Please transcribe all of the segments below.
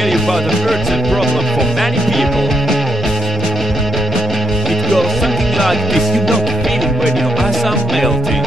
about an urgent problem for many people. It goes something like this, you know the feeling when your eyes are melting.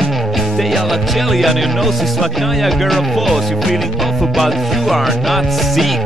They are like jelly and your nose is like Niagara Falls. You're feeling awful but you are not sick.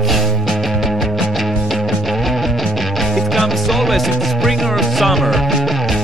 It comes always in spring or summer,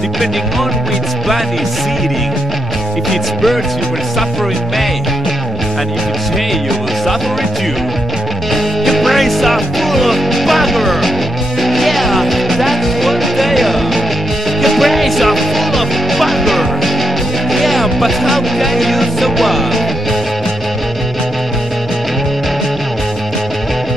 depending on which plant is seeding. If it's birds you will suffer in May, and if it's hay you will suffer in June. Brains are full of bugger. Yeah, that's what they are. Your brains are full of bugger. Yeah, but how can you survive?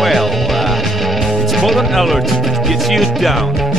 Well, uh, it's pollen allergy that gets you down.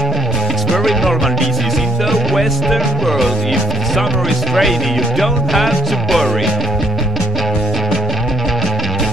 Very normal disease in the Western world. If summer is rainy, you don't have to worry.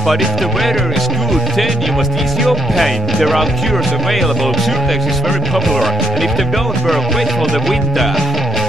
But if the weather is good, then you must ease your pain. There are cures available. Suretex is very popular, and if they don't work, wait for the winter.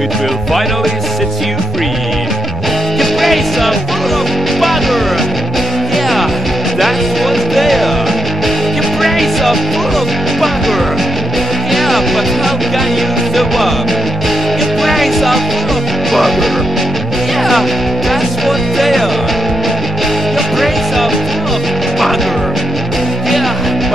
It will finally set you free.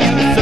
Música